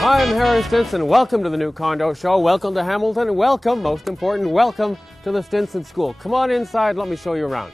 Hi, I'm Harry Stinson. Welcome to the new condo show. Welcome to Hamilton. Welcome, most important, welcome to the Stinson School. Come on inside, let me show you around.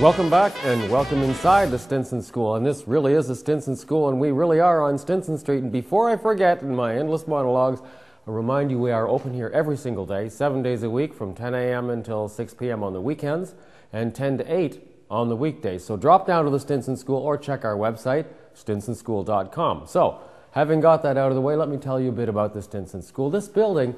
Welcome back and welcome inside the Stinson School. And this really is the Stinson School, and we really are on Stinson Street. And before I forget in my endless monologues, I remind you we are open here every single day, seven days a week from 10 a.m. until 6 p.m. on the weekends and 10 to 8 on the weekdays. So drop down to the Stinson School or check our website, stinsonschool.com. So, having got that out of the way, let me tell you a bit about the Stinson School. This building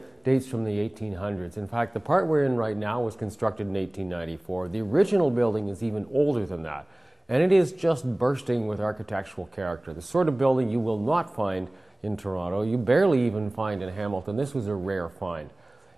dates from the 1800s. In fact, the part we're in right now was constructed in 1894. The original building is even older than that. And it is just bursting with architectural character. The sort of building you will not find in Toronto. You barely even find in Hamilton. This was a rare find.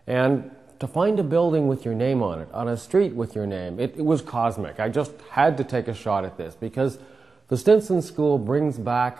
And to find a building with your name on it, on a street with your name, it, it was cosmic. I just had to take a shot at this because the Stinson School brings back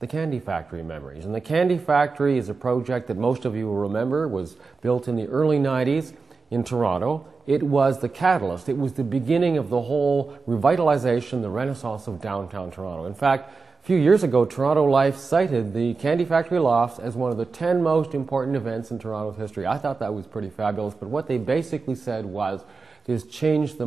the Candy Factory memories. And the Candy Factory is a project that most of you will remember was built in the early 90s in Toronto. It was the catalyst. It was the beginning of the whole revitalization, the renaissance of downtown Toronto. In fact, a few years ago, Toronto Life cited the Candy Factory Lofts as one of the 10 most important events in Toronto's history. I thought that was pretty fabulous, but what they basically said was this changed the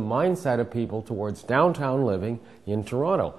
mindset of people towards downtown living in Toronto.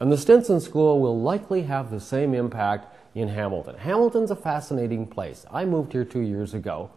And the Stinson School will likely have the same impact in Hamilton. Hamilton's a fascinating place. I moved here two years ago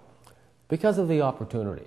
because of the opportunity,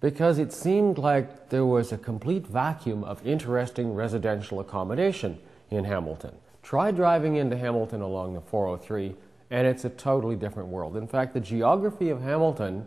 because it seemed like there was a complete vacuum of interesting residential accommodation in Hamilton. Try driving into Hamilton along the 403, and it's a totally different world. In fact, the geography of Hamilton,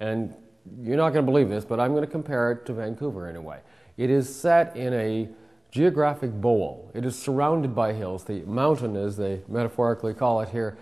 and you're not going to believe this, but I'm going to compare it to Vancouver in a way. It is set in a geographic bowl. It is surrounded by hills. The mountain, as they metaphorically call it here,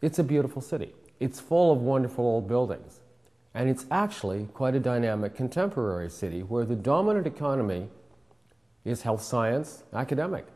it's a beautiful city. It's full of wonderful old buildings. And it's actually quite a dynamic contemporary city where the dominant economy is health science, academic.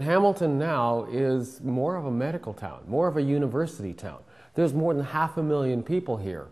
Hamilton now is more of a medical town, more of a university town. There's more than half a million people here.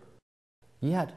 Yet,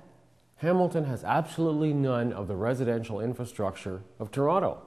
Hamilton has absolutely none of the residential infrastructure of Toronto.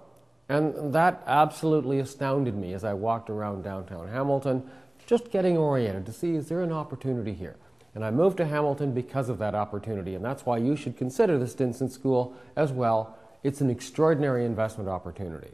And that absolutely astounded me as I walked around downtown Hamilton, just getting oriented to see is there an opportunity here. And I moved to Hamilton because of that opportunity, and that's why you should consider the Stinson School as well. It's an extraordinary investment opportunity.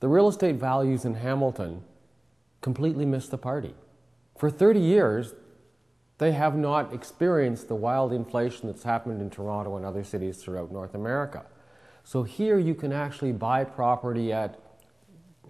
The real estate values in Hamilton completely missed the party. For 30 years, they have not experienced the wild inflation that's happened in Toronto and other cities throughout North America. So here you can actually buy property at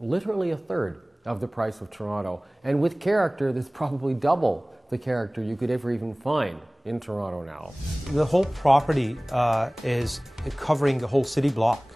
literally a third of the price of Toronto. And with character, there's probably double the character you could ever even find in Toronto now. The whole property uh, is covering the whole city block.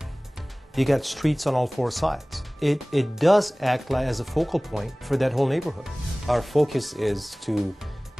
You got streets on all four sides. It, it does act like as a focal point for that whole neighborhood. Our focus is to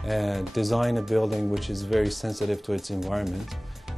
uh, design a building which is very sensitive to its environment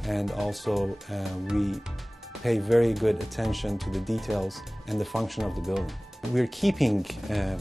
and also uh, we pay very good attention to the details and the function of the building. We're keeping uh,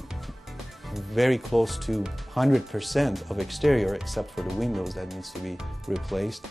very close to 100% of exterior except for the windows that needs to be replaced.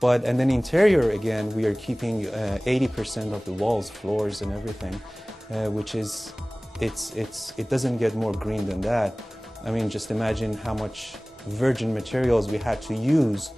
But and then interior again, we are keeping 80% uh, of the walls, floors, and everything, uh, which is it's it's it doesn't get more green than that. I mean, just imagine how much virgin materials we had to use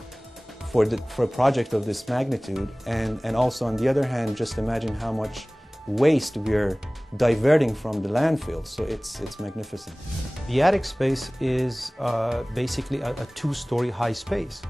for, the, for a project of this magnitude. And, and also, on the other hand, just imagine how much waste we're diverting from the landfill. So it's, it's magnificent. The attic space is uh, basically a, a two-story high space.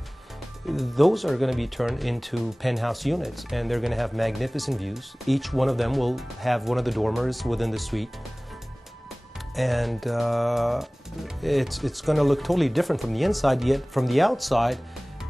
Those are going to be turned into penthouse units and they're going to have magnificent views. Each one of them will have one of the dormers within the suite. And uh, it's, it's going to look totally different from the inside, yet from the outside,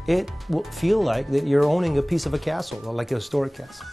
it will feel like that you're owning a piece of a castle, like a historic castle.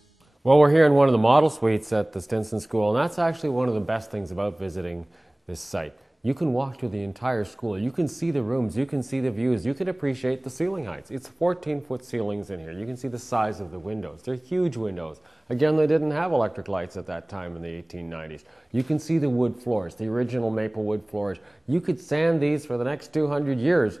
Well, we're here in one of the model suites at the Stinson School, and that's actually one of the best things about visiting this site. You can walk through the entire school. You can see the rooms. You can see the views. You can appreciate the ceiling heights. It's 14 foot ceilings in here. You can see the size of the windows. They're huge windows. Again, they didn't have electric lights at that time in the 1890s. You can see the wood floors, the original maple wood floors. You could sand these for the next 200 years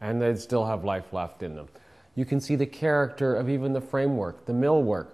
and they'd still have life left in them. You can see the character of even the framework, the millwork,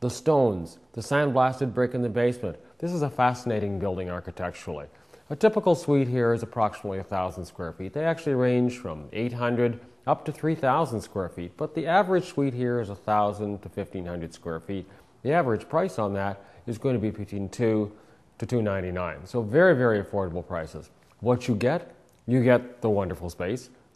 the stones, the sandblasted brick in the basement. This is a fascinating building architecturally. A typical suite here is approximately 1,000 square feet. They actually range from 800 up to 3,000 square feet, but the average suite here is 1,000 to 1,500 square feet. The average price on that is going to be between 2 to 299. So very, very affordable prices. What you get, you get the wonderful space.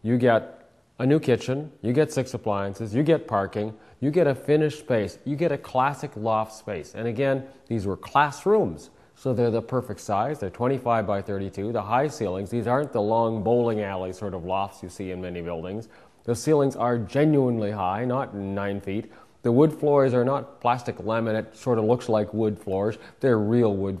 You get a new kitchen, you get six appliances, you get parking, you get a finished space, you get a classic loft space. And again, these were classrooms. So they're the perfect size. They're 25 by 32. The high ceilings, these aren't the long bowling alley sort of lofts you see in many buildings. The ceilings are genuinely high, not nine feet. The wood floors are not plastic laminate, sort of looks like wood floors. They're real wood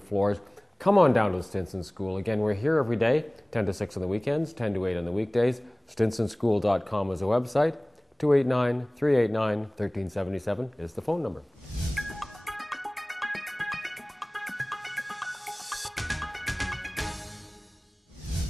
floors. Come on down to Stinson School. Again, we're here every day, 10 to 6 on the weekends, 10 to 8 on the weekdays. StinsonSchool.com is a website. 289 389 1377 is the phone number.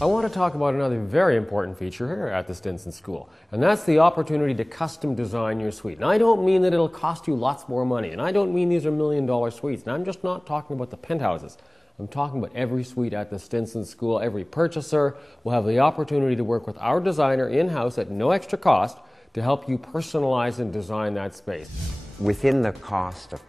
I want to talk about another very important feature here at the Stinson School, and that's the opportunity to custom design your suite. And I don't mean that it'll cost you lots more money, and I don't mean these are million dollar suites, and I'm just not talking about the penthouses. I'm talking about every suite at the Stinson School. Every purchaser will have the opportunity to work with our designer in house at no extra cost to help you personalize and design that space. Within the cost of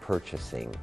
purchasing,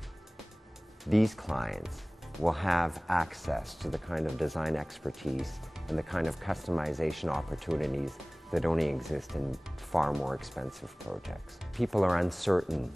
these clients will have access to the kind of design expertise and the kind of customization opportunities that only exist in far more expensive projects. People are uncertain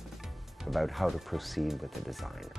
about how to proceed with a designer.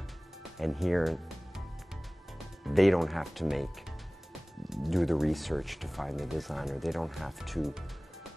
And here, they don't have to make, do the research to find the designer. They don't have to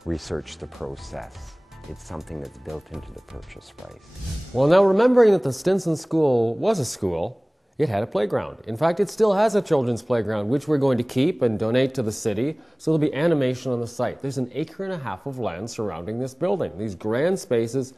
research the process. It's something that's built into the purchase price. Well, now remembering that the Stinson School was a school, it had a playground. In fact, it still has a children's playground, which we're going to keep and donate to the city. So there'll be animation on the site. There's an acre and a half of land surrounding this building. These grand spaces,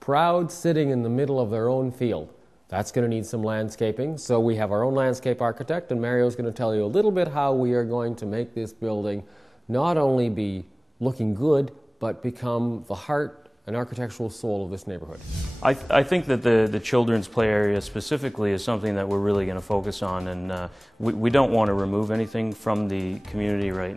proud sitting in the middle of their own field. That's going to need some landscaping. So we have our own landscape architect, and Mario's going to tell you a little bit how we are going to make this building not only be looking good, but become the heart and architectural soul of this neighborhood? I, th- I, think that the, the children's play area specifically is something that we're really going to focus on, and uh, we, we don't want to remove anything from the community right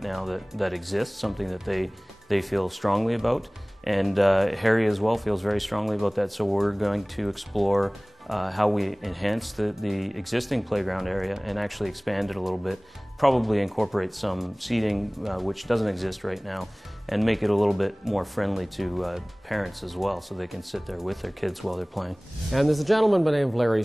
now that, that exists, something that they, they feel strongly about. And uh, Harry as well feels very strongly about that, so we're going to explore uh, how we enhance the, the existing playground area and actually expand it a little bit. Probably incorporate some seating, uh, which doesn't exist right now, and make it a little bit more friendly to uh, parents as well so they can sit there with their kids while they're playing. And there's a gentleman by the name of Larry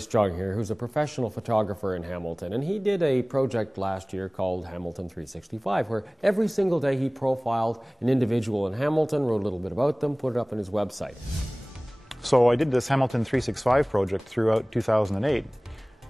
Strong here who's a professional photographer in Hamilton, and he did a project last year called Hamilton 365 where every single day he profiled an individual in Hamilton, wrote a little bit about them, put it up on his website. So I did this Hamilton 365 project throughout 2008,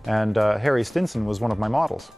and uh, Harry Stinson was one of my models.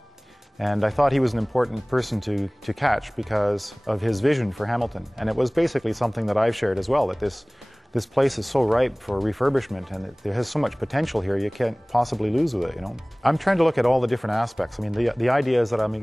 And I thought he was an important person to, to catch because of his vision for Hamilton. And it was basically something that I've shared as well, that this, this place is so ripe for refurbishment and it, there has so much potential here, you can't possibly lose with it, you know. I'm trying to look at all the different aspects. I mean, the, the idea is that I'm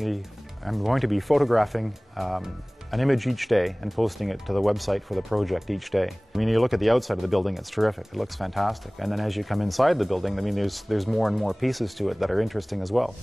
I'm going to be photographing um, an image each day and posting it to the website for the project each day. I mean, you look at the outside of the building, it's terrific. It looks fantastic. And then as you come inside the building, I mean, there's, there's more and more pieces to it that are interesting as well.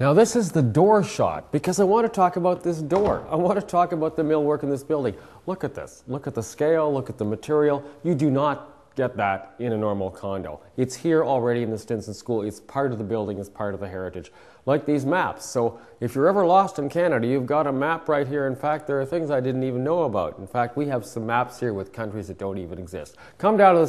Now, this is the door shot because I want to talk about this door. I want to talk about the millwork in this building. Look at this. Look at the scale. Look at the material. You do not get that in a normal condo. It's here already in the Stinson School. It's part of the building, it's part of the heritage. Like these maps. So if you're ever lost in Canada, you've got a map right here. In fact, there are things I didn't even know about. In fact, we have some maps here with countries that don't even exist. Come down to the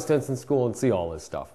Stinson School and see all this stuff.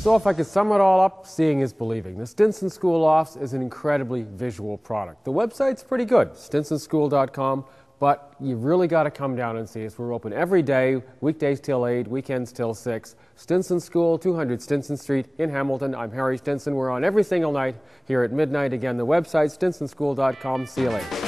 So if I could sum it all up, seeing is believing. The Stinson School Lofts is an incredibly visual product. The website's pretty good, stinsonschool.com. But you've really got to come down and see us. We're open every day, weekdays till 8, weekends till 6. Stinson School, 200 Stinson Street in Hamilton. I'm Harry Stinson. We're on every single night here at midnight. Again, the website, stinsonschool.com. See you later.